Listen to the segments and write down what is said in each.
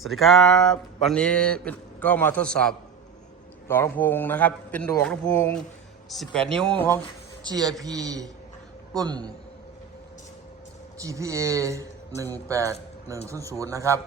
สวัสดีครับ วันนี้ก็มาทดสอบดอกลำโพงนะครับ เป็นดอกลำโพง 18 นิ้วของ GIP รุ่น GPA 18100 นะครับ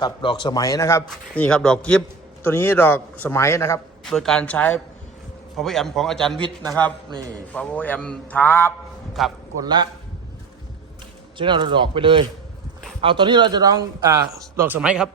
กับดอกสมัยนะครับ นี่ครับดอกกิฟต์ตัวนี้ดอกสมัยนะครับ โดยการใช้ power amp ของอาจารย์วิทย์นะครับ นี่ power amp ทาบกับคนละใช้แนวดอกไปเลย เอาตอนนี้เราจะลองอ่าดอกสมัยครับ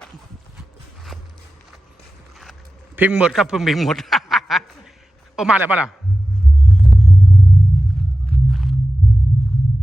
เพลงหมดครับเพิ่งเพลงหมด โอ้มาแล้วมาแล้ว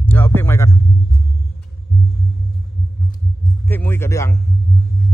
เดี๋ยวเอาเพลงใหม่ก่อนเพลงมุ้ยกระเดื่อง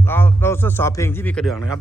เราเราทดสอบเพลงที่มีกระเดื่องนะครับ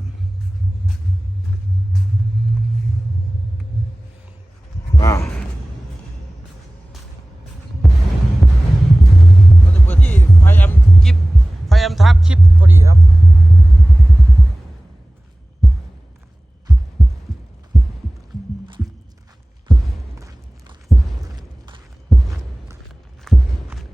ว้าว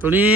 ตัวนี้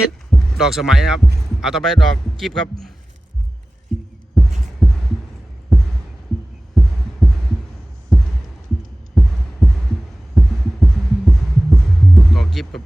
ดอกสมัยนะครับ เอาต่อไปดอกกิฟครับ ดอกกิฟครับ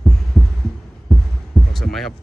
ดอกสมัยครับ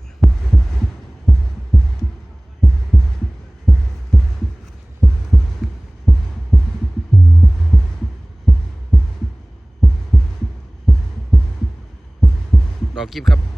ดอกกิฟครับ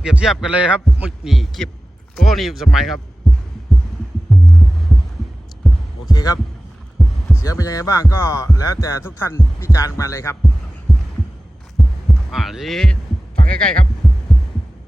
เปรียบเทียบกันเลยครับมื่อนี่คลิปโอ้นี่สมัยครับ โอเคครับ เสียงเป็นยังไงบ้างก็แล้วแต่ทุกท่านพิจารณ์มาเลยครับ อ่าทีนี้ฟังใกล้ๆครับ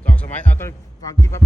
สองสมัยเอาต้นฟังคลิปครับ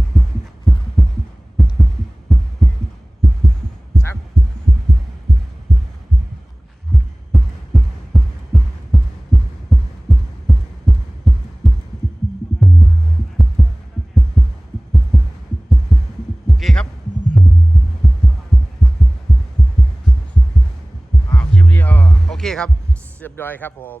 ครับเรียบร้อยครับผม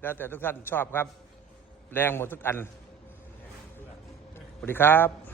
แล้วแต่ทุกท่านชอบครับ แรงหมดทุกอันสวัสดีครับ